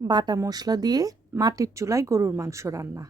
বাটা মশলা দিয়ে মাটির চুলায় গরুর মাংস রান্না।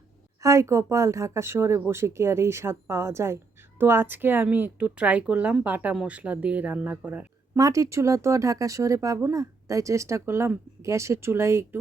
হাই কপাল, ঢাকা শহরে বসে কি আর এই স্বাদ পাওয়া যায়? তো আজকে আমি একটু ট্রাই করলাম বাটা মশলা দিয়ে রান্না করার। মাটির চুলা তো আর ঢাকা শহরে পাবো না, তাই চেষ্টা করলাম গ্যাসের চুলায় একটু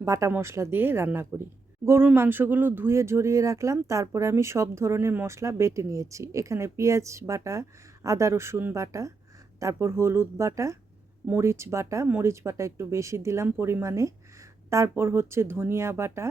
বাটা মশলা দিয়ে রান্না করি। গরুর মাংসগুলো ধুয়ে ঝরিয়ে রাখলাম, তারপর আমি সব ধরনের মশলা বেটে নিয়েছি। এখানে পেঁয়াজ বাটা, আদা রসুন বাটা, তারপর হলুদ বাটা মরিচ বাটা মরিচ বাটা একটু বেশি দিলাম পরিমাণে। তারপর হচ্ছে ধনিয়া বাটা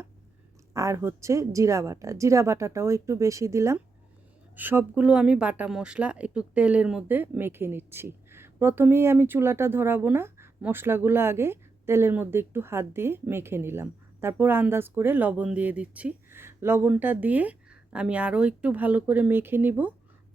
আর হচ্ছে জিরা বাটা। জিরা বাটাটাও একটু বেশি দিলাম। সবগুলো আমি বাটা মশলা একটু তেলের মধ্যে মেখে নিচ্ছি। প্রথমেই আমি চুলাটা ধরাবো না, মশলাগুলো আগে তেলের মধ্যে একটু হাত দিয়ে মেখে নিলাম। তারপর আন্দাজ করে লবণ দিয়ে দিচ্ছি। লবণটা দিয়ে আমি আরও একটু ভালো করে মেখে নিব।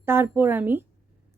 তারপর আমি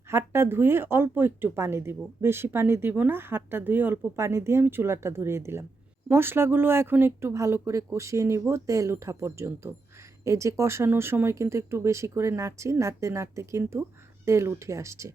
হাতটা ধুয়ে অল্প একটু পানি দিব। বেশি পানি দিব না, হাতটা ধুয়ে অল্প পানি দিয়ে আমি চুলাটা ধরিয়ে দিলাম। মশলাগুলো এখন একটু ভালো করে কষিয়ে নিব তেল ওঠা পর্যন্ত। এই যে কষানোর সময় কিন্তু একটু বেশি করে নাড়ছি, নাড়তে নাড়তে কিন্তু তেল উঠে আসছে।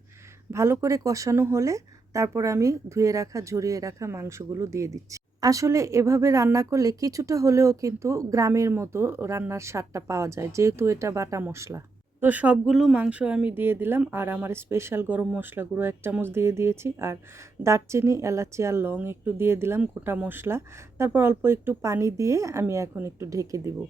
ভালো করে কষানো হলে তারপর আমি ধুয়ে রাখা, ঝরিয়ে রাখা মাংসগুলো দিয়ে দিচ্ছি। আসলে এভাবে রান্না করলে কিছুটা হলেও কিন্তু গ্রামের মতো রান্নার স্বাদটা পাওয়া যায়, যেহেতু এটা বাটা মশলা। তো সবগুলো মাংস আমি দিয়ে দিলাম আর আমার স্পেশাল গরম মশলা গুঁড়ো এক চামচ দিয়ে দিয়েছি আর দারচিনি, এলাচি আর লং একটু দিয়ে দিলাম গোটা মশলা। তারপর অল্প একটু পানি দিয়ে আমি এখন একটু ঢেকে দিব।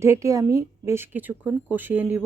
ঢেকে আমি বেশ কিছুক্ষণ কষিয়ে নিব।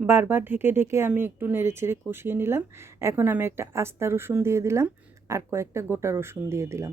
বারবার ঢেকে ঢেকে আমি একটু নেড়ে চেড়ে কষিয়ে নিলাম। এখন আমি একটা আস্তা রসুন দিয়ে দিলাম আর কয়েকটা গোটা রসুন দিয়ে দিলাম।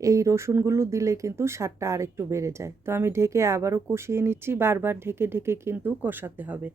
এই রসুনগুলো দিলে কিন্তু স্বাদটা আর একটু বেড়ে যায়। তো আমি ঢেকে আবারও কষিয়ে নিচ্ছি। বারবার ঢেকে ঢেকে কিন্তু কষাতে হবে।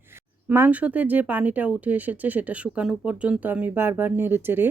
মাংসতে যে পানিটা উঠে এসেছে সেটা শুকানো পর্যন্ত আমি বারবার নেড়ে চেড়ে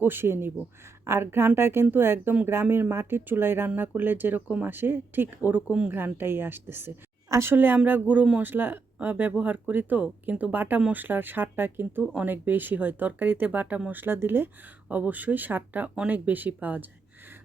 কষিয়ে নিব। আর ঘ্রানটা কিন্তু একদম গ্রামের মাটির চুলায় রান্না করলে যেরকম আসে, ঠিক ওরকম ঘ্রানটাই আসতেছে। আসলে আমরা গুঁড়ো মশলা ব্যবহার করি তো, কিন্তু বাটা মশলার স্বাদটা কিন্তু অনেক বেশি হয়। তরকারিতে বাটা মশলা দিলে অবশ্যই স্বাদটা অনেক বেশি পাওয়া যায়।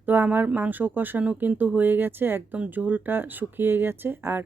তো আমার মাংস কষানো কিন্তু হয়ে গেছে, একদম ঝোলটা শুকিয়ে গেছে, আর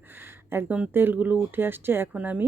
একদম তেলগুলো উঠে আসছে। এখন আমি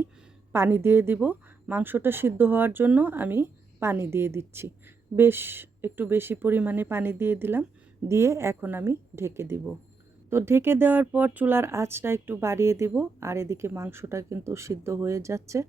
পানি দিয়ে দিব। মাংসটা সিদ্ধ হওয়ার জন্য আমি পানি দিয়ে দিচ্ছি। বেশ, একটু বেশি পরিমাণে পানি দিয়ে দিলাম। দিয়ে এখন আমি ঢেকে দিব। তো ঢেকে দেওয়ার পর চুলার আঁচটা একটু বাড়িয়ে দিব। আর এদিকে মাংসটা কিন্তু সিদ্ধ হয়ে যাচ্ছে।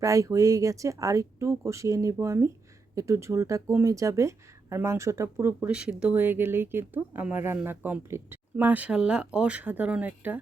প্রায় হয়েই গেছে। আর একটু কষিয়ে নিব আমি। একটু ঝোলটা কমে যাবে। আর মাংসটা পুরোপুরি সিদ্ধ হয়ে গেলেই কিন্তু আমার রান্না কমপ্লিট। মাশাল্লাহ, অসাধারণ একটা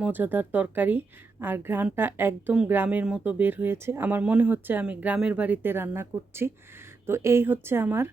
মজাদার তরকারি আর ঘ্রানটা একদম গ্রামের মতো বের হয়েছে। আমার মনে হচ্ছে আমি গ্রামের বাড়িতে রান্না করছি। তো এই হচ্ছে আমার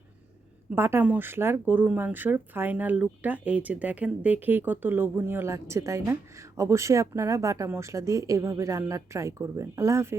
বাটা মশলার গরুর মাংসর ফাইনাল লুকটা এই যে দেখেন, দেখেই কত লোভনীয় লাগছে, তাই না? অবশ্যই আপনারা বাটা মশলা দিয়ে এভাবে রান্নার ট্রাই করবেন। আল্লাহ হাফিজ।